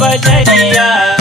bajariya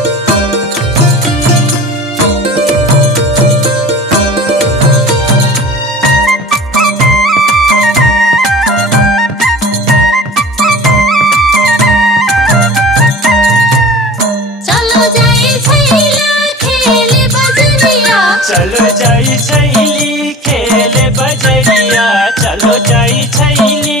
चलो जाई छैली खेले बजरिया चलो जाई छैली।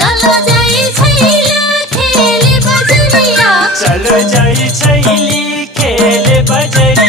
चलो जाई छैली खेले बजरिया चलो जाई छैली खेले बजरिया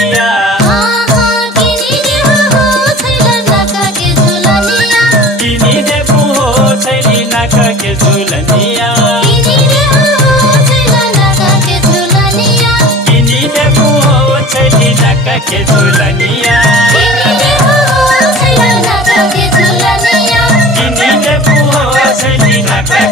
के झूलनिया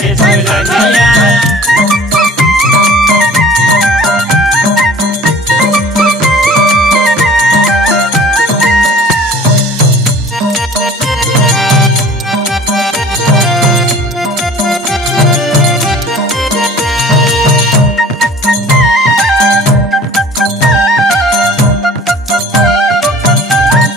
के झूलनिया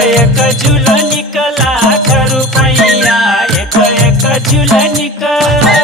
एक झूला निकला करू पैया एक एक झूला निकला।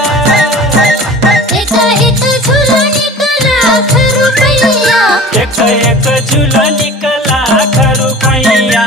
एक एक झूला निकला करू पैया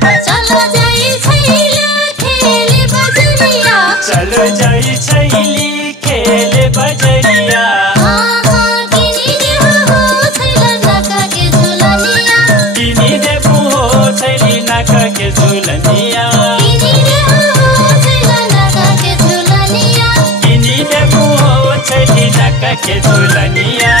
के झुलनिया।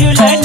एक झूला